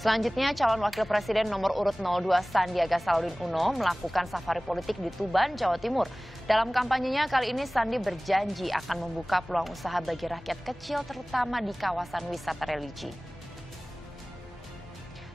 Selanjutnya, calon wakil presiden nomor urut 02 Sandiaga Salahuddin Uno melakukan safari politik di Tuban, Jawa Timur. Dalam kampanyenya kali ini Sandi berjanji akan membuka peluang usaha bagi rakyat kecil terutama di kawasan wisata religi.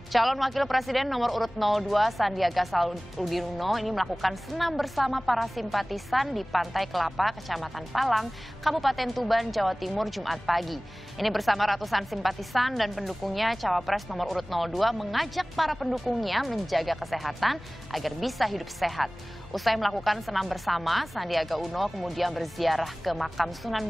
Calon Wakil Presiden nomor urut 02 Sandiaga Salahuddin Uno ini melakukan senam bersama para simpatisan di Pantai Kelapa, Kecamatan Palang, Kabupaten Tuban, Jawa Timur, Jumat pagi. Ini bersama ratusan simpatisan dan pendukungnya, Cawapres nomor urut 02 mengajak para pendukungnya menjaga kesehatan agar bisa hidup sehat. Usai melakukan senam bersama, Sandiaga Uno kemudian berziarah ke makam Sunan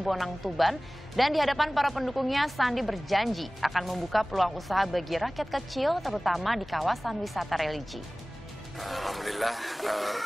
Bonang Tuban dan di hadapan para pendukungnya Sandi berjanji akan membuka peluang usaha bagi rakyat kecil terutama di kawasan wisata religi. Alhamdulillah uh,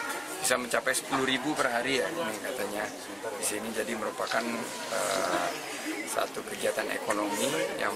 bisa mencapai 10 ribu per hari ya ini katanya di sini jadi merupakan uh, satu kegiatan ekonomi yang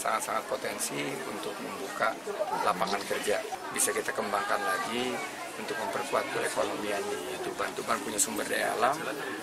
sangat-sangat potensi untuk membuka lapangan kerja. Bisa kita kembangkan lagi untuk memperkuat perekonomian di Tuban. Tuban punya sumber daya alam,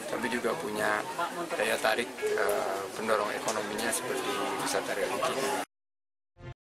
tapi juga punya daya tarik uh, pendorong ekonominya seperti wisata religi.